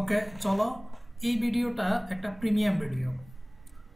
ওকে, চলো। এই ভিডিওটা একটা প্রিমিয়াম ভিডিও।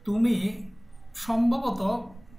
তুমি সম্ভবত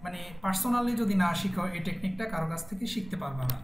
মানে পার্সোনালি যদি না শিখো, এই টেকনিকটা কারও কাছ থেকে শিখতে পারবে না।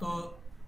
তো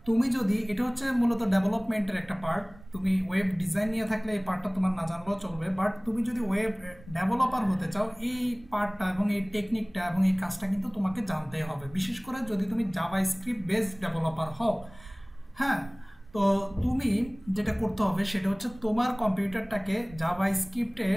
তুমি যদি, এটা হচ্ছে মূলত ডেভেলপমেন্টের একটা পার্ট তুমি ওয়েব ডিজাইন নিয়ে থাকলে এই পার্টটা তোমার না জানলেও চলবে। বাট তুমি যদি ওয়েব ডেভেলপার হতে চাও, এই পার্টটা এবং এই টেকনিকটা এবং এই কাজটা কিন্তু তোমাকে জানতেই হবে। বিশেষ করে যদি তুমি জাভা স্ক্রিপ্ট বেসড ডেভেলপার হও। হ্যাঁ তো তুমি যেটা করতে হবে সেটা হচ্ছে তোমার কম্পিউটারটাকে জাভা স্ক্রিপ্টে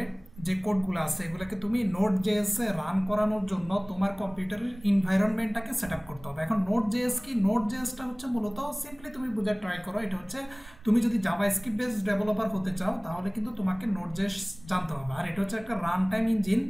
যে কোডগুলো আছে, এগুলোকে তুমি নোট জেএসে রান করানোর জন্য তোমার কম্পিউটারের ইনভায়রনমেন্টটাকে সেট আপ করতে হবে। এখন নোট জেএস কি? নোট জেএসটা হচ্ছে মূলত সিম্পলি তুমি বোঝার ট্রাই করো, এটা হচ্ছে তুমি যদি জাভা স্ক্রিপ্ট বেস ডেভেলপার হতে চাও, তাহলে কিন্তু তোমাকে নোট জেএস জানতে হবে। আর এটা হচ্ছে একটা রান টাইম ইঞ্জিন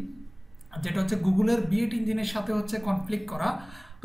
যেটা হচ্ছে গুগলের বিএট ইঞ্জিনের সাথে হচ্ছে কনফ্লিক্ট করা।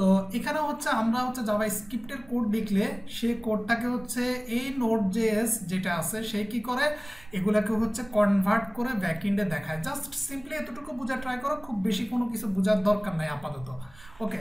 তো এখানে হচ্ছে আমরা হচ্ছে জাভা স্ক্রিপ্টের কোড লিখলে সেই কোডটাকে হচ্ছে এই নোট যে জেএস যেটা আছে সে কি করে? এগুলাকে হচ্ছে কনভার্ট করে ব্যাকইন্ডে দেখায়। জাস্ট সিম্পলি এতটুকু বোঝা ট্রাই করো, খুব বেশি কোনো কিছু বোঝার দরকার নাই আপাতত। ওকে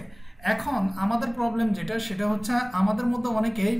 এখন আমাদের প্রবলেম যেটা, সেটা হচ্ছে আমাদের মধ্যে অনেকেই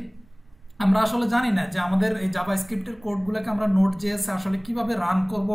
আমরা আসলে জানি না যে আমাদের এই জাভা স্ক্রিপ্টের কোডগুলোকে আমরা নোট জেএস আসলে কীভাবে রান করব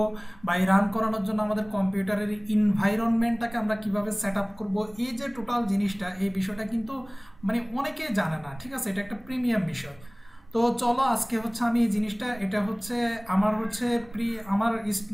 বা এই রান করানোর জন্য আমাদের কম্পিউটারের ইনভাইরনমেন্টটাকে আমরা কীভাবে সেট আপ করব, এই যে টোটাল জিনিসটা, এই বিষয়টা কিন্তু মানে অনেকেই জানে না, ঠিক আছে? এটা একটা প্রিমিয়াম বিষয়। তো চলো, আজকে হচ্ছে আমি এই জিনিসটা, এটা হচ্ছে, আমার হচ্ছে প্রি আমার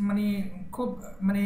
মানে খুব মানে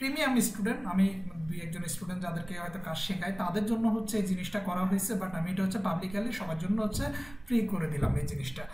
প্রিমিয়াম স্টুডেন্ট আমি দুই একজন স্টুডেন্ট যাদেরকে হয়তো কাজ শেখাই তাদের জন্য হচ্ছে এই জিনিসটা করা হয়েছে বাট আমি এটা হচ্ছে পাবলিকালি সবার জন্য হচ্ছে ফ্রি করে দিলাম এই জিনিসটা।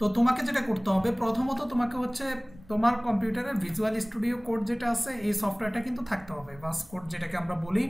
তো তোমাকে যেটা করতে হবে, প্রথমত তোমাকে হচ্ছে তোমার কম্পিউটারে ভিজুয়াল স্টুডিও কোড যেটা আছে, এই সফটওয়্যারটা কিন্তু থাকতে হবে। বাস কোড যেটাকে আমরা বলি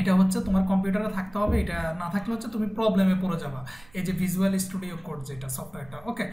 এটা হচ্ছে তোমার কম্পিউটারে থাকতে হবে, এটা না থাকলে হচ্ছে তুমি প্রবলেমে পড়ে যাবা। এই যে ভিজুয়াল স্টুডিও কোড যেটা সফটওয়্যারটা ওকে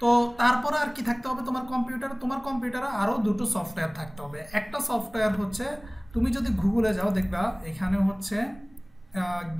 তো তারপরে আর কি থাকতে হবে তোমার কম্পিউটারে তোমার কম্পিউটারে আরও দুটো সফটওয়্যার থাকতে হবে। একটা সফটওয়্যার হচ্ছে, তুমি যদি গুগলে যাও, দেখবা এখানে হচ্ছে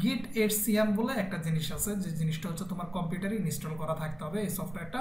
গিট এইট সিএম বলে একটা জিনিস আছে, যে জিনিসটা হচ্ছে তোমার কম্পিউটারে ইনস্টল করা থাকতে হবে এই সফটওয়্যারটা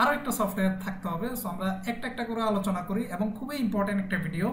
আরও একটা সফটওয়্যার থাকতে হবে। সো আমরা একটা একটা করে আলোচনা করি, এবং খুবই ইম্পর্টেন্ট একটা ভিডিও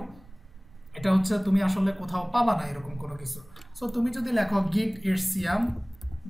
এটা হচ্ছে তুমি আসলে কোথাও পাবা না এরকম কোনো কিছু। সো তুমি যদি লেখো গিট এর সিএম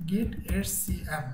গিট এর সিএম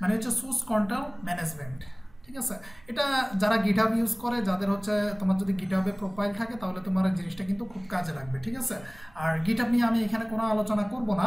মানে হচ্ছে সোর্স কন্ট্রোল ম্যানেজমেন্ট ঠিক আছে? এটা যারা গিটহাব ইউজ করে, যাদের হচ্ছে তোমার যদি গিটহাবে প্রোফাইল থাকে, তাহলে তোমার জিনিসটা কিন্তু খুব কাজে লাগবে, ঠিক আছে? আর গিটহাব নিয়ে আমি এখানে কোনো আলোচনা করব না।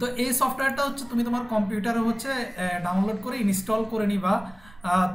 তো এই সফটওয়্যারটা হচ্ছে তুমি তোমার কম্পিউটারে হচ্ছে ডাউনলোড করে ইনস্টল করে নিবা।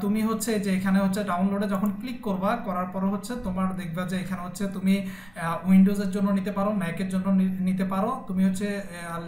তুমি হচ্ছে যে এখানে হচ্ছে ডাউনলোডে যখন ক্লিক করবা, করার পর হচ্ছে তোমার দেখবা যে এখানে হচ্ছে তুমি উইন্ডোজের জন্য নিতে পারো ম্যাকের জন্য নিতে পারো। তুমি হচ্ছে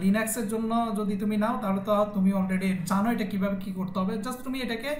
লিনাক্সের জন্য যদি তুমি নাও, তাহলে তো তুমি অলরেডি জানো এটা কীভাবে কি করতে হবে। জাস্ট তুমি এটাকে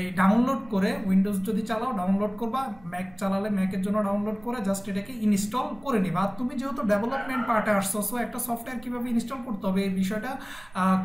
এই ডাউনলোড করে উইন্ডোজ যদি চালাও ডাউনলোড করবা ম্যাক চালালে ম্যাকের জন্য ডাউনলোড করে জাস্ট এটাকে ইনস্টল করে নিবা। আর তুমি যেহেতু ডেভেলপমেন্ট পার্টে আসছো সো একটা সফটওয়্যার কীভাবে ইনস্টল করতে হবে এই বিষয়টা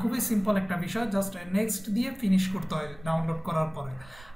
খুবই সিম্পল একটা বিষয়। জাস্ট নেক্সট দিয়ে ফিনিশ করতে হয় ডাউনলোড করার পরে।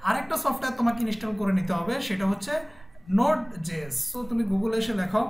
আরেকটা সফটওয়্যার তোমাকে ইনস্টল করে নিতে হবে, সেটা হচ্ছে নোট জেএস সো তুমি গুগলে এসে লেখো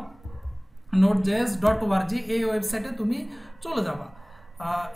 নোট জেএস ডট ওআরজি এই ওয়েবসাইটে তুমি চলে যাবা।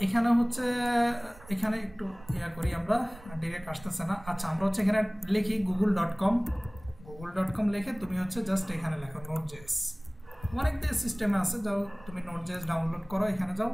এখানে হচ্ছে, এখানে একটু ইয়া করি আমরা ডিরেক্ট আসতেছে না। আচ্ছা আমরা হচ্ছে এখানে লিখি Google dot com Google dot com লিখে তুমি হচ্ছে জাস্ট এখানে লেখো নোট জেএস অনেক সিস্টেমে আছে, যাও, তুমি নোট জেএস ডাউনলোড করো, এখানে যাও।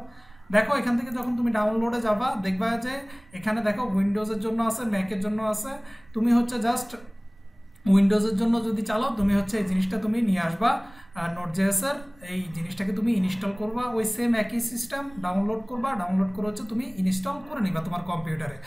দেখো, এখান থেকে যখন তুমি ডাউনলোডে যাবা, দেখবা যে এখানে দেখো উইন্ডোজের জন্য আছে ম্যাকের জন্য আছে। তুমি হচ্ছে জাস্ট উইন্ডোজের জন্য যদি চালাও, তুমি হচ্ছে এই জিনিসটা তুমি নিয়ে আসবা নোট জেএসের এই জিনিসটাকে তুমি ইনস্টল করবা ওই সেম একই সিস্টেম ডাউনলোড করবা ডাউনলোড করে হচ্ছে তুমি ইনস্টল করে নিবা তোমার কম্পিউটারে।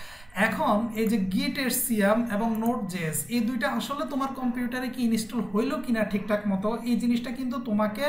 এখন এই যে গিট এর সিএম এবং নোট জেএস এই দুইটা আসলে তোমার কম্পিউটারে কি ইনস্টল হইল কি না ঠিকঠাক মতো, এই জিনিসটা কিন্তু তোমাকে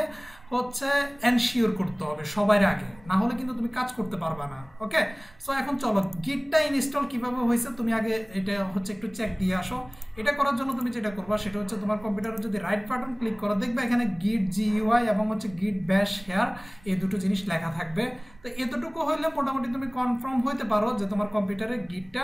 হচ্ছে এনশিওর করতে হবে সবার আগে। না হলে কিন্তু তুমি কাজ করতে পারবা না ওকে সো এখন চলো গিটটা ইনস্টল কীভাবে হয়েছে তুমি আগে এটা হচ্ছে একটু চেক দিয়ে আসো। এটা করার জন্য তুমি যেটা করবা সেটা হচ্ছে তোমার কম্পিউটারে যদি রাইট বাটন ক্লিক করো, দেখবে এখানে গিট জিইউআই এবং হচ্ছে গিট ব্যাশ হেয়ার এই দুটো জিনিস লেখা থাকবে। তো এতটুকু হইলে মোটামুটি তুমি কনফার্ম হইতে পারো যে তোমার কম্পিউটারে গিটটা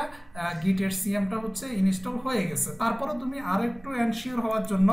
গিটের সিএমটা হচ্ছে ইনস্টল হয়ে গেছে। তারপরও তুমি আরেকটু এনশিওর হওয়ার জন্য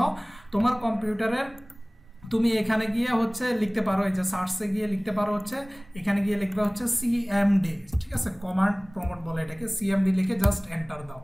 তোমার কম্পিউটারের তুমি এখানে গিয়ে হচ্ছে লিখতে পারো, এই যে সার্চে গিয়ে লিখতে পারো হচ্ছে, এখানে গিয়ে লিখবে হচ্ছে সিএমডি ঠিক আছে? কমান্ড প্রমোট বলে এটাকে। সিএমডি লিখে জাস্ট এন্টার দাও।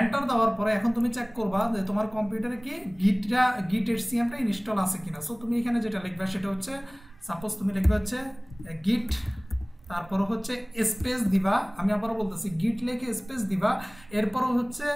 এন্টার দেওয়ার পরে এখন তুমি চেক করবা যে তোমার কম্পিউটারে কি গিটটা গিটের সিএমটা ইনস্টল আছে কিনা। সো তুমি এখানে যেটা লিখবে সেটা হচ্ছে সাপোজ তুমি লিখবে হচ্ছে গিট তারপর হচ্ছে স্পেস দিবা। আমি আবারও বলতেছি গিট লেখে স্পেস দিবা। এরপরও হচ্ছে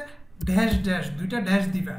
ড্যাশ ড্যাশ দুইটা ড্যাশ দিবা।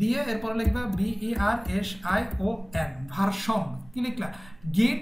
দিয়ে এরপরে লিখবা V E R S I O N version কি লিখলা? Git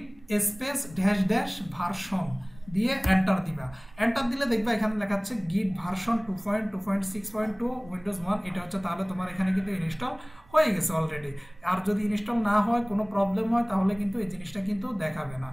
space dash dash version দিয়ে এন্টার দিবা। এন্টার দিলে দেখবা এখানে লেখা আছে git version two point two point six point two windows one এটা হচ্ছে তাহলে তোমার এখানে কিন্তু ইনস্টল হয়ে গেছে অলরেডি আর যদি ইনস্টল না হয়, কোনো প্রবলেম হয়, তাহলে কিন্তু এই জিনিসটা কিন্তু দেখাবে না।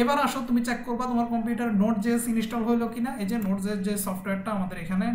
এবার আসো, তুমি চেক করবা তোমার কম্পিউটার নোট জেস ইনস্টল হইল কিনা। এই যে নোট জেস যে সফটওয়্যারটা আমাদের এখানে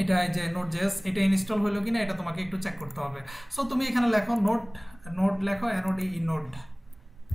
এটা যে নোট জেস এটা ইনস্টল হলো কি না এটা তোমাকে একটু চেক করতে হবে। সো তুমি এখানে লেখো নোট নোট লেখো N O D E node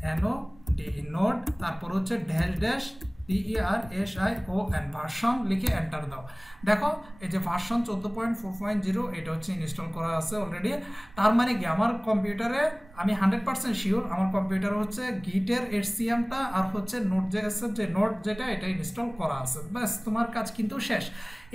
N O D node তারপর হচ্ছে dash dash P E R S I O N version লিখে এন্টার দাও। দেখো, এই যে ভার্সন চোদ্দ পয়েন্ট ফোর পয়েন্ট জিরো এটা হচ্ছে ইনস্টল করা আছে অলরেডি তার মানে কি, আমার কম্পিউটারে আমি হান্ড্রেড পার্সেন্ট শিওর আমার কম্পিউটার হচ্ছে গিটের এসসিএমটা আর হচ্ছে নোট যে যে নোট যেটা, এটা ইনস্টল করা আছে। ব্যাস, তোমার কাজ কিন্তু শেষ।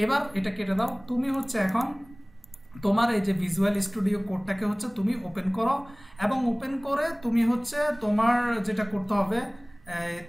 এবার এটা কেটে দাও। তুমি হচ্ছে এখন তোমার এই যে ভিজুয়াল স্টুডিও কোডটাকে হচ্ছে তুমি ওপেন করো এবং ওপেন করে তুমি হচ্ছে তোমার যেটা করতে হবে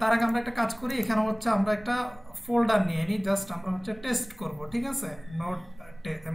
তার আগে আমরা একটা কাজ করি, এখানে হচ্ছে আমরা একটা ফোল্ডার নিয়ে নিই জাস্ট আমরা হচ্ছে টেস্ট করব, ঠিক আছে? নোট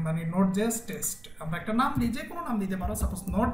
মানে নোট জেস টেস্ট আমরা একটা নাম দিই, যে কোনো নাম দিতে পারো সাপোজ নোট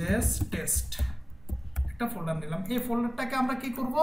জেস টেস্ট একটা ফোল্ডার নিলাম। এই ফোল্ডারটাকে আমরা কি করব?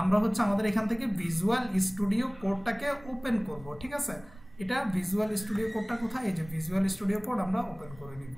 আমরা হচ্ছে আমাদের এখান থেকে ভিজুয়াল স্টুডিও কোডটাকে ওপেন করব, ঠিক আছে? এটা ভিজুয়াল স্টুডিও কোডটা কোথায়? এই যে ভিজুয়াল স্টুডিও কোড আমরা ওপেন করে নিব।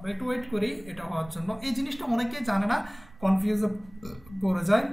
আমরা একটু ওয়েট করি, এটা হওয়ার জন্য। এই জিনিসটা অনেকেই জানে না কনফিউজ পড়ে যায়।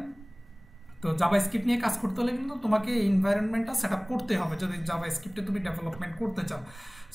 তো জাভা স্ক্রিপ্ট নিয়ে কাজ করতে হলে কিন্তু তোমাকে এই এনভায়রনমেন্টটা সেট আপ করতে হবে, যদি জাভা স্ক্রিপ্টে তুমি ডেভেলপমেন্ট করতে চাও।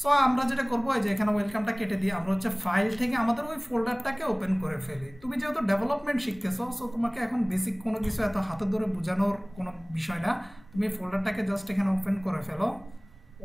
সো আমরা যেটা করব যে এখানে ওয়েলকামটা কেটে দিই। আমরা হচ্ছে ফাইল থেকে আমাদের ওই ফোল্ডারটাকে ওপেন করে ফেলি। তুমি যেহেতু ডেভেলপমেন্ট শিখতেছো সো তোমাকে এখন বেসিক কোনো কিছু এত হাতে ধরে বোঝানোর কোনো বিষয় না। তুমি ফোল্ডারটাকে জাস্ট এখানে ওপেন করে ফেলো।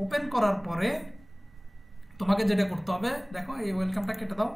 ওপেন করার পরে তোমাকে যেটা করতে হবে, দেখো এই ওয়েলকামটা কেটে দাও।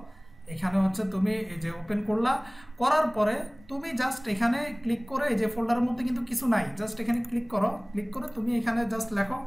এখানে হচ্ছে তুমি এই যে ওপেন করলা, করার পরে তুমি জাস্ট এখানে ক্লিক করে এই যে ফোল্ডারের মধ্যে কিন্তু কিছু নাই জাস্ট এখানে ক্লিক করো। ক্লিক করে তুমি এখানে জাস্ট লেখো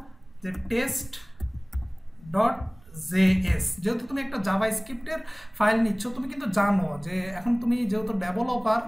যে টেস্ট ডট জেএস। যেহেতু তুমি একটা জাভা স্ক্রিপ্টের ফাইল নিচ্ছ, তুমি কিন্তু জানো যে এখন তুমি যেহেতু ডেভেলপার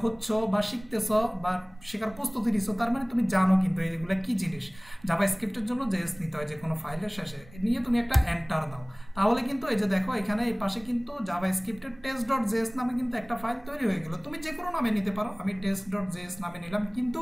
হচ্ছ বা শিখতেছ বা শেখার প্রস্তুতি নিচ্ছ, তার মানে তুমি জানো কিন্তু এইগুলো কি জিনিস। জাভা স্ক্রিপ্টের জন্য জেএস নিতে হয় যে কোনো ফাইলের শেষে। নিয়ে তুমি একটা এন্টার দাও তাহলে কিন্তু এই যে দেখো, এখানে এই পাশে কিন্তু জাভা স্ক্রিপ্টের টেস্ট ডট জেএস নামে কিন্তু একটা ফাইল তৈরি হয়ে গেল। তুমি যে কোনো নামে নিতে পারো। আমি টেস্ট ডট জেএস নামে নিলাম, কিন্তু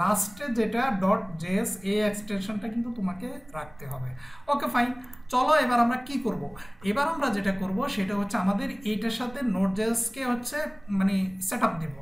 লাস্টে যেটা ডট জেএস এই এক্সটেনশনটা কিন্তু তোমাকে রাখতে হবে। ওকে ফাইন চলো এবার আমরা কি করব? এবার আমরা যেটা করব সেটা হচ্ছে আমাদের এইটার সাথে নোট জেসকে হচ্ছে মানে সেট আপ দেবো।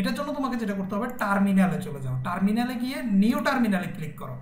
এটার জন্য তোমাকে যেটা করতে হবে টার্মিনালে চলে যাও। টার্মিনালে গিয়ে নিউ টার্মিনালে ক্লিক করো।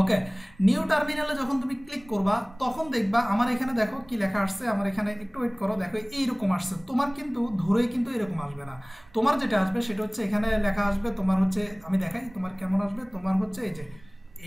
ওকে নিউ টার্মিনালে যখন তুমি ক্লিক করবা, তখন দেখবা আমার এখানে দেখো কি লেখা আসছে, আমার এখানে একটু ওয়েট করো, দেখো এইরকম আসছে। তোমার কিন্তু ধরেই কিন্তু এরকম আসবে না। তোমার যেটা আসবে সেটা হচ্ছে এখানে লেখা আসবে, তোমার হচ্ছে, আমি দেখাই তোমার কেমন আসবে, তোমার হচ্ছে এই যে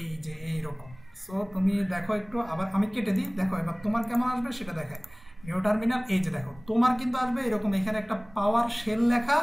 এই যে এইরকম। সো তুমি দেখো একটু, আবার আমি কেটে দিই। দেখো, এবার তোমার কেমন আসবে সেটা দেখায় নিউ টার্মিনাল এই যে দেখো, তোমার কিন্তু আসবে এরকম, এখানে একটা পাওয়ার শেল লেখা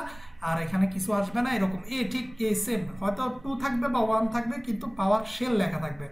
আর এখানে কিছু আসবে না, এরকম এ ঠিক এ সেম হয়তো টু থাকবে বা ওয়ান থাকবে, কিন্তু পাওয়ার শেল লেখা থাকবে।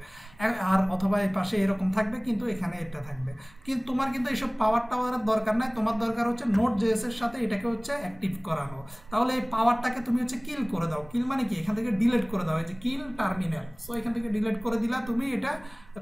আর অথবা এই পাশে এরকম থাকবে, কিন্তু এখানে এটা থাকবে। কিন্তু তোমার কিন্তু এইসব পাওয়ার টাওয়ারের দরকার নাই। তোমার দরকার হচ্ছে নোট জেএস এর সাথে এটাকে হচ্ছে অ্যাক্টিভ করানো। তাহলে এই পাওয়ারটাকে তুমি হচ্ছে কিল করে দাও। কিল মানে কি? এখান থেকে ডিলেট করে দাও। এই যে কিল টার্মিনাল সো এখান থেকে ডিলেট করে দিলা, তুমি এটা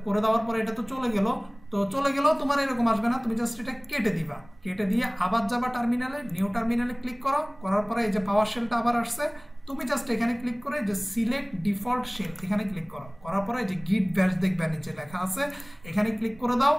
করে দেওয়ার পরে এটা তো চলে গেল। তো চলে গেলেও তোমার এরকম আসবে না, তুমি জাস্ট এটা কেটে দিবা। কেটে দিয়ে আবার যাবা টার্মিনালে নিউ টার্মিনালে ক্লিক করো। করার পরে এই যে পাওয়ার শেলটা আবার আসছে, তুমি জাস্ট এখানে ক্লিক করে যে সিলেক্ট ডিফল্ট শেল এখানে ক্লিক করো। করার পরে যে গিট ব্যাচ দেখবে নিচে লেখা আছে, এখানে ক্লিক করে দাও,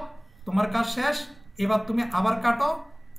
তোমার কাজ শেষ। এবার তুমি আবার কাটো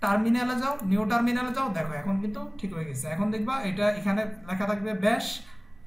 টার্মিনালে যাও নিউ টার্মিনালে যাও। দেখো এখন কিন্তু ঠিক হয়ে গেছে। এখন দেখবা এটা এখানে লেখা থাকবে ব্যাস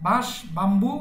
বাঁশ বাম্বু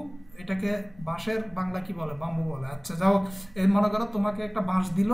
এটাকে বাঁশের বাংলা কি বলে? বাম্বু বলে। আচ্ছা যাও এই মনে করো তোমাকে একটা বাঁশ দিল।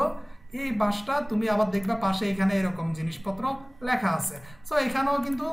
এই বাঁশটা তুমি আবার দেখবে পাশে এখানে এরকম জিনিসপত্র লেখা আছে। সো এখানেও কিন্তু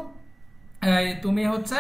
তুমি হচ্ছে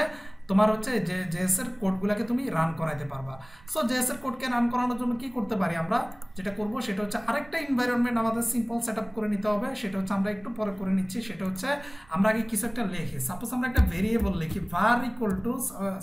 তোমার হচ্ছে যে জেএস এর কোডগুলোকে তুমি রান করাইতে পারবা। সো জেএস এর কোডকে রান করানোর জন্য কি করতে পারি আমরা? যেটা করব, সেটা হচ্ছে আরেকটা এনভায়রনমেন্ট আমাদের সিম্পল সেট করে নিতে হবে। সেটা হচ্ছে আমরা একটু পরে করে নিচ্ছি। সেটা হচ্ছে আমরা আগে কিছু একটা লিখি। সাপোজ আমরা একটা ভেরিয়েবল লিখি, var ইকুয়াল টু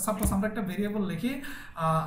সাপোজ আমরা একটা ভেরিয়েবল লিখি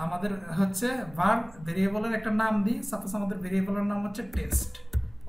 আমাদের হচ্ছে var ভেরিয়েবলের একটা নাম দিই। সাপোজ আমাদের ভেরিয়েবলের নাম হচ্ছে test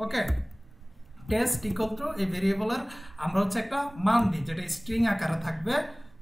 okay test equal to এই ভেরিয়েবলের আমরা হচ্ছে একটা মান দিই, যেটা স্ট্রিং আকারে থাকবে।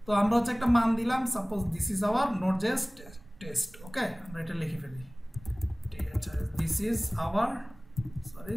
তো আমরা হচ্ছে একটা মান দিলাম suppose this is our note just test okay আমরা এটা লিখে ফেলি। ঠিক আছে this is our sorry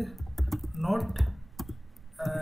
note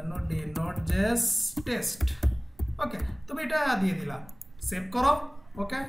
note D note just test okay তুমি এটা দিয়ে দিলাম সেভ করো ওকে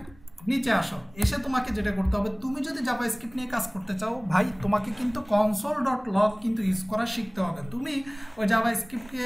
নিচে আসো, এসে তোমাকে যেটা করতে হবে, তুমি যদি জাভা স্ক্রিপ্ট নিয়ে কাজ করতে চাও, ভাই, তোমাকে কিন্তু কনসোল ডট লগ কিন্তু ইউজ করা শিখতে হবে। তুমি ওই জাভা স্ক্রিপ্টকে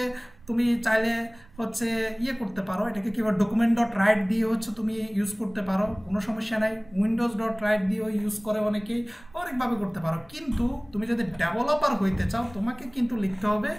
তুমি চাইলে হচ্ছে ইয়ে করতে পারো, এটাকে কিংবা ডকুমেন্ট ডট রাইট দিয়ে হচ্ছে তুমি ইউজ করতে পারো, কোনো সমস্যা নাই। উইন্ডোজ ডট রাইট দিয়েও ইউজ করে অনেকেই, অনেকভাবে করতে পারো। কিন্তু তুমি যদি ডেভেলপার হইতে চাও, তোমাকে কিন্তু লিখতে হবে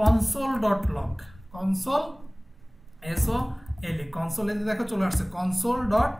কনসোল ডট লগ কনসোল এসও এলি কনসোলে দেখো চলে আসছে কনসোল ডট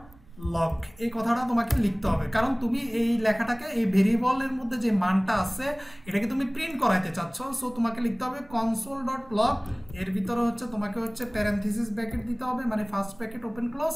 লগ এই কথাটা তোমাকে লিখতে হবে। কারণ তুমি এই লেখাটাকে, এই ভেরিয়েবলের মধ্যে যে মানটা আছে, এটাকে তুমি প্রিন্ট করাইতে চাচ্ছ। সো তোমাকে লিখতে হবে কনসোল ডট লগ এর ভিতরে হচ্ছে তোমাকে হচ্ছে প্যারেন্থিসিস ব্র্যাকেট দিতে হবে মানে ফার্স্ট ব্র্যাকেট ওপেন ক্লোজ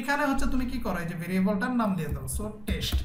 এখানে হচ্ছে তুমি কি করো যে ভেরিয়েবলটার নাম দিয়ে দাও। সো টেস্ট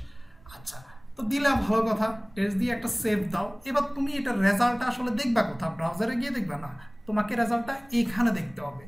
আচ্ছা তো দিলে ভালো কথা টেস্ট দিয়ে একটা সেভ দাও। এবার তুমি এটা রেজাল্টটা আসলে দেখবা কোথাও ব্রাউজারে গিয়ে দেখবা না? তোমাকে রেজাল্টটা এখানে দেখতে হবে।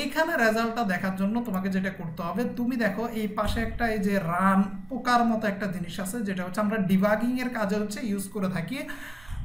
এইখানে রেজাল্টটা দেখার জন্য তোমাকে যেটা করতে হবে, তুমি দেখো এই পাশে একটা এই যে রান পোকার মতো একটা জিনিস আছে, যেটা হচ্ছে আমরা ডিবাগিংয়ের কাজে হচ্ছে ইউজ করে থাকি।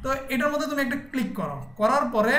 তো এটার মধ্যে তুমি একটা ক্লিক করো। করার পরে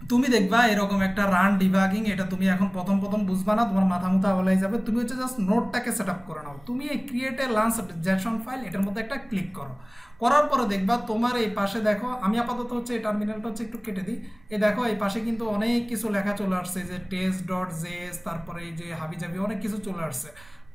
তুমি দেখবা এরকম একটা রান ডিবাগিং এটা তুমি এখন প্রথম প্রথম বুঝবা না, তোমার মাথা মুথা বলাই যাবে। তুমি হচ্ছে জাস্ট নোটটাকে সেট আপ করে নাও। তুমি এই create a launch json file এটার মধ্যে একটা ক্লিক করো। করার পরে দেখবা তোমার এই পাশে দেখো, আমি আপাতত হচ্ছে এই টার্মিনালটা হচ্ছে একটু কেটে দিই। এই দেখো, এই পাশে কিন্তু অনেক কিছু লেখা চলে আসছে যে টেস্ট ডট জেস তারপরে এই যে হাবি জাবি অনেক কিছু চলে আসছে।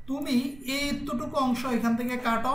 তুমি এইটুকু অংশ এখান থেকে কাটো,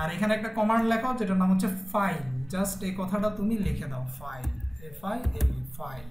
আর এখানে একটা কমান্ড লেখো যেটার নাম হচ্ছে ফাইল জাস্ট এই কথাটা তুমি লিখে দাও file F I L file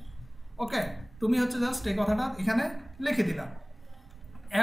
okay তুমি হচ্ছে জাস্ট এই কথাটা এখানে লিখে দিলাম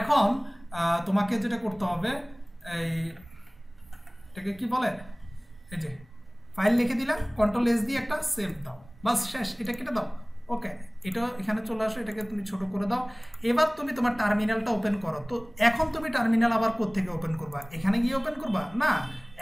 এখন তোমাকে যেটা করতে হবে, এই এটাকে কি বলে? এই যে ফাইল লিখে দিলাম কন্ট্রোল এস দিয়ে একটা সেভ দাও। বাস শেষ, এটা কেটে দাও। ওকে এটা এখানে চলে আসো, এটাকে তুমি ছোট করে দাও। এবার তুমি তোমার টার্মিনালটা ওপেন করো। তো এখন তুমি টার্মিনাল আবার থেকে ওপেন করবা? এখানে গিয়ে ওপেন করবা? না।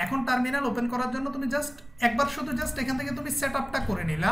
এখন টার্মিনাল ওপেন করার জন্য তুমি জাস্ট একবার শুধু জাস্ট এখান থেকে তুমি সেট আপটা করে নিলা।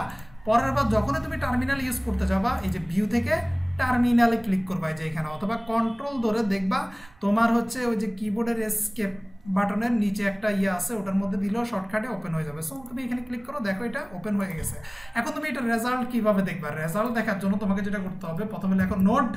পরের বার যখনই তুমি টার্মিনাল ইউজ করতে যাবা, এই যে ভিউ থেকে টার্মিনালে ক্লিক করবা যে এখানে, অথবা কন্ট্রোল ধরে দেখবা, তোমার হচ্ছে ওই যে কিবোর্ডের এসকেপ বাটনের নিচে একটা ইয়ে আছে, ওটার মধ্যে দিলেও শর্টকাটে ওপেন হয়ে যাবে। সো তুমি এখানে ক্লিক করো, দেখো এটা ওপেন হয়ে গেছে। এখন তুমি এটা রেজাল্ট কীভাবে দেখবা? রেজাল্ট দেখার জন্য তোমাকে যেটা করতে হবে, প্রথমে লেখো নোট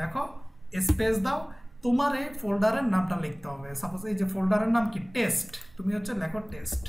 লেখো স্পেস দাও, তোমার এই ফোল্ডারের নামটা লিখতে হবে। সাপোজ এই যে ফোল্ডারের নাম কি? টেস্ট তুমি হচ্ছে লেখো টেস্ট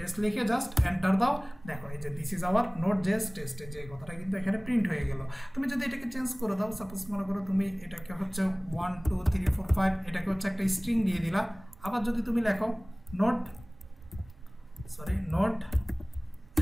টেস্ট লিখে জাস্ট এন্টার দাও। দেখো, এই যে this is our note just টেস্টে যে কথাটা কিন্তু এখানে প্রিন্ট হয়ে গেল। তুমি যদি এটাকে চেঞ্জ করে দাও সাপোজ মনে করো তুমি এটাকে হচ্ছে one two three four five এটাকে হচ্ছে একটা স্ট্রিং দিয়ে দিলা। আবার যদি তুমি লেখো note sorry note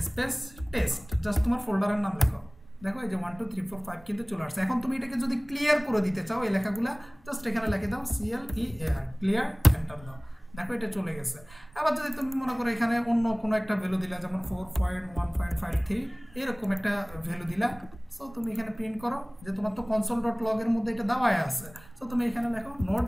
space test just তোমার ফোল্ডারের নাম লেখো। দেখো, এই যে one two three four five কিন্তু চলে আসছে। এখন তুমি এটাকে যদি ক্লিয়ার করে দিতে চাও, এই লেখাগুলা জাস্ট এখানে লিখে দাও CL E AR clear enter দাও। দেখো এটা চলে গেছে। আবার যদি তুমি মনে করো এখানে অন্য কোনো একটা ভ্যালু দিলা, যেমন four point one point five three এরকম একটা ভ্যালু দিলা। সো তুমি এখানে প্রিন্ট করো যে তোমার তো কনসোল ডট লগের মধ্যে এটা দেওয়াই আছে। সো তুমি এখানে লেখো নোট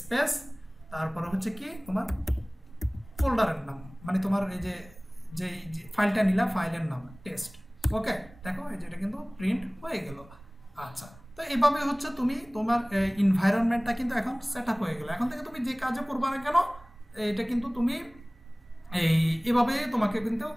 স্পেস তারপরে হচ্ছে কি তোমার ফোল্ডারের নাম। মানে তোমার এই যে যে ফাইলটা নিলা ফাইলের নাম টেস্ট ওকে দেখো, এই যেটা কিন্তু প্রিন্ট হয়ে গেল। আচ্ছা। তো এভাবে হচ্ছে তুমি তোমার ইনভায়রনমেন্টটা কিন্তু এখন সেট আপ হয়ে গেলো। এখন থেকে তুমি যে কাজে করবা না কেন, এটা কিন্তু তুমি, এই, এভাবে তোমাকে কিন্তু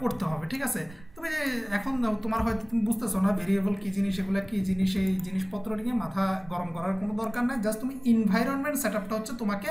করতে হবে, ঠিক আছে? তুমি যে এখন তোমার হয়তো তুমি বুঝতেছো না ভেরিয়েবল কী জিনিস, এগুলো কী জিনিস, এই জিনিসপত্র নিয়ে মাথা গরম করার কোনো দরকার নাই জাস্ট তুমি ইনভাইরনমেন্ট সেট আপটা হচ্ছে তোমাকে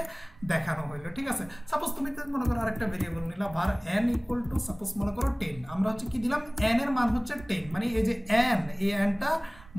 দেখানো হইল, ঠিক আছে? সাপোজ তুমি মনে করো আরেকটা ভেরিয়েবল নিলাম ভার এন ইকুয়াল টু সাপোজ মনে করো টেন আমরা হচ্ছে কি দিলাম এন এর মান হচ্ছে টেন মানে এই যে এন এই এনটা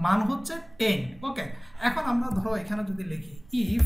মান হচ্ছে টেন ওকে এখন আমরা ধরো এখানে যদি লিখি ইফ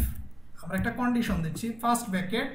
আমরা একটা কন্ডিশন দিচ্ছি ফার্স্ট ব্যাকেট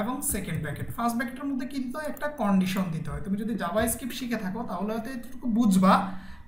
এবং সেকেন্ড ব্যাকেট ফার্স্ট ব্যাকেটের মধ্যে কিন্তু একটা কন্ডিশন দিতে হয়। তুমি যদি জাভা স্ক্রিপ্ট শিখে থাকো, তাহলে হয়তো এটুকু বুঝবা।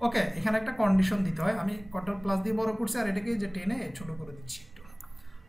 ওকে এখানে একটা কন্ডিশন দিতে হয়। আমি কন্ট্রোল প্লাস দিয়ে বড় করছি, আর এটাকে যে টেনে ছোট করে দিচ্ছি একটু।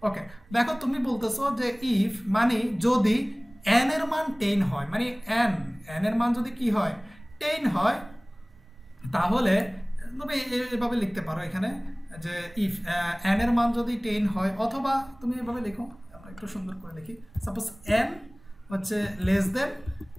ওকে দেখো তুমি বলতেছো যে ইফ মানে যদি এন এর মান টেন হয় মানে এন এন এর মান যদি কি হয় টেন হয়, তাহলে তুমি এভাবে লিখতে পারো এখানে যে ইফ এন এর মান যদি টেন হয়, অথবা তুমি এভাবে লিখো একটু সুন্দর করে লিখি। সাপোজ এন হচ্ছে লেস দেন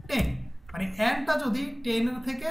টেন মানে এনটা যদি টেনের থেকে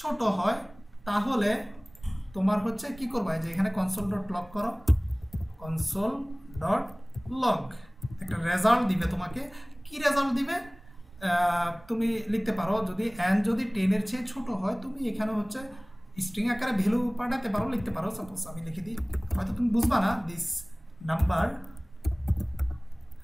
ছোট হয়, তাহলে তোমার হচ্ছে কি করবা? যে এখানে কনসোল ডট লক করো। কনসোল ডট লগ একটা রেজাল্ট দিবে তোমাকে। কি রেজাল্ট দিবে? তুমি লিখতে পারো, যদি এন যদি টেনের চেয়ে ছোট হয়, তুমি এখানে হচ্ছে স্ট্রিং আকারে ভ্যালু পাঠাতে পারো, লিখতে পারো সাপোজ আমি লিখে দিই। হয়তো তুমি বুঝবা না দিস নাম্বার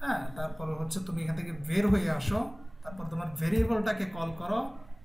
হ্যাঁ তারপরে হচ্ছে তুমি এখান থেকে বের হয়ে আসো, তারপর তোমার ভেরিয়েবলটাকে কল করো,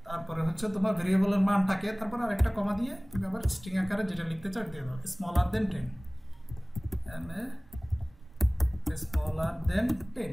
তারপরে হচ্ছে তোমার ভেরিয়েবলের মানটাকে, তারপর আর একটা কমা দিয়ে তুমি আবার স্ট্রিং আকারে যেটা লিখতে চাও দিয়ে দাও smaller than ten smaller than ten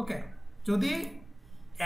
okay যদি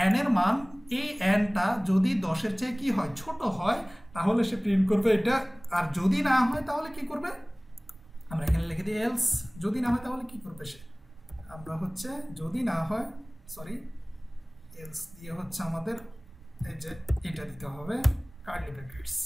এন এর মান, এই এনটা যদি দশের চেয়ে কি হয়, ছোট হয় তাহলে সে প্রিন্ট করবে এটা। আর যদি না হয় তাহলে কি করবে? আমরা এখানে লিখে দিই এলস যদি না হয় তাহলে কি করবে সে? আমরা হচ্ছে যদি না হয় সরি এলস দিয়ে হচ্ছে আমাদের এই যে এটা দিতে হবে কার্লি ব্র্যাকেটস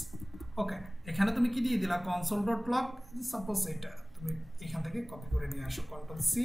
ওকে এখানে তুমি কি দিয়ে দিলা? কনসোল ডট ব্লক সাপোজ এটা। তুমি এখান থেকে কপি করে নিয়ে আসো কন্ট্রোল সি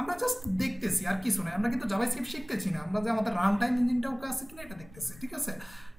আমরা জাস্ট দেখতেছি, আর কিছু নয় আমরা কিন্তু জাভাস্ক্রিপ্ট শিখতেছি না। আমরা যে আমাদের রান টাইম ইঞ্জিনটা ওকে আছে কিনা এটা দেখতেছি, ঠিক আছে?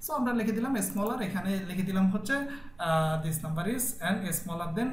সো আমরা লিখে দিলাম স্মলার এখানে লিখে দিলাম হচ্ছে this number is and smaller than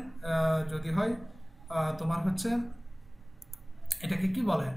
যদি হয় তোমার হচ্ছে, এটাকে কি বলে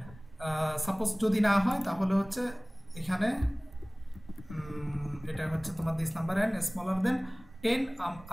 সাপোজ যদি না হয়, তাহলে হচ্ছে এখানে এটা হচ্ছে তোমার this number and smaller than ten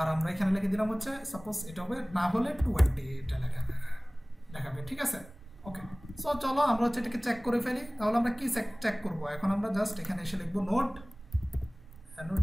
আর আমরা এখানে লিখে দিলাম হচ্ছে সাপোজ এটা হবে, না হলে টোয়েন্টি এটা লেখাবে দেখাবে ঠিক আছে? ওকে সো চলো আমরা হচ্ছে এটাকে চেক করে ফেলি। তাহলে আমরা কি চেক করব? এখন আমরা জাস্ট এখানে এসে লিখব নোট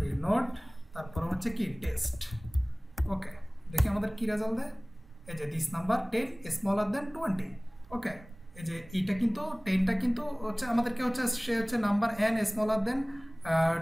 ডি নোট তারপরে হচ্ছে কি? টেস্ট ওকে দেখি আমাদের কি রেজাল্ট দেয়? এই যে this number ten smaller than twenty okay এই যে এইটা কিন্তু টেনটা কিন্তু হচ্ছে আমাদেরকে হচ্ছে, সে হচ্ছে number N smaller than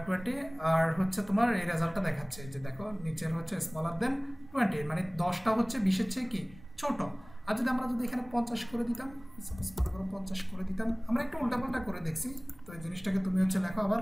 twenty আর হচ্ছে তোমার এই রেজাল্টটা দেখাচ্ছে। যে দেখো, নিচের হচ্ছে স্মলার দেন টোয়েন্টি মানে দশটা হচ্ছে বিশের চেয়ে কি? ছোট। আর যদি আমরা যদি এখানে পঞ্চাশ করে দিতাম সাপোজ মনে করো পঞ্চাশ করে দিতাম, আমরা একটু উল্টাপাল্টা করে দেখছি। তো এই জিনিসটাকে তুমি হচ্ছে লেখো আবার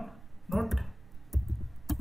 নোট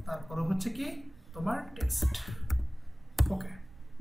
তারপরে হচ্ছে কি তোমার টেস্ট ওকে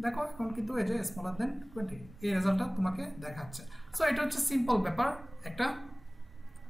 দেখো এখন কিন্তু এই যে স্মলার দেন টোয়েন্টি এই রেজাল্টটা তোমাকে দেখাচ্ছে। সো এটা হচ্ছে সিম্পল ব্যাপার একটা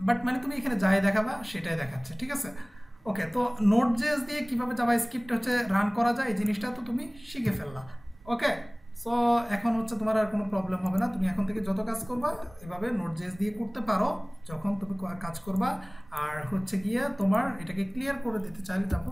বাট মানে তুমি এখানে যাই দেখাবা সেটাই দেখাচ্ছে, ঠিক আছে? ওকে তো নোট জেস দিয়ে কীভাবে যাবা স্ক্রিপ্ট হচ্ছে রান করা যায়, এই জিনিসটা তো তুমি শিখে ফেললা। ওকে সো এখন হচ্ছে তোমার আর কোনো প্রবলেম হবে না। তুমি এখন থেকে যত কাজ করবা, এভাবে নোট জেস দিয়ে করতে পারো, যখন তুমি কাজ করবা। আর হচ্ছে গিয়ে তোমার এটাকে ক্লিয়ার করে দিতে চাইলে যাব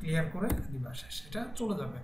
ক্লিয়ার করে দিবা শেষ, এটা চলে যাবে।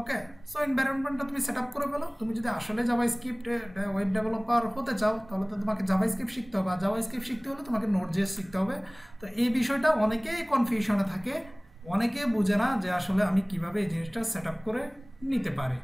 ওকে সো এনভায়রনমেন্টটা তুমি সেট আপ করে ফেলো। তুমি যদি আসলে জাভা স্ক্রিপ্ট ওয়েব ডেভেলপার হতে চাও, তাহলে তো তোমাকে জাভা স্ক্রিপ্ট শিখতে হবে। আর জাভা স্ক্রিপ্ট শিখতে হলে তোমাকে নোট জেস শিখতে হবে। তো এই বিষয়টা অনেকেই কনফিউশনে থাকে। অনেকে বুঝে না যে আসলে আমি কীভাবে এই জিনিসটা সেট আপ করে নিতে পারি।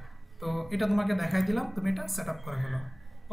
তো এটা তোমাকে দেখাই দিলাম তুমি এটা সেট করে ফেলো।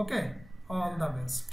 Okay all the best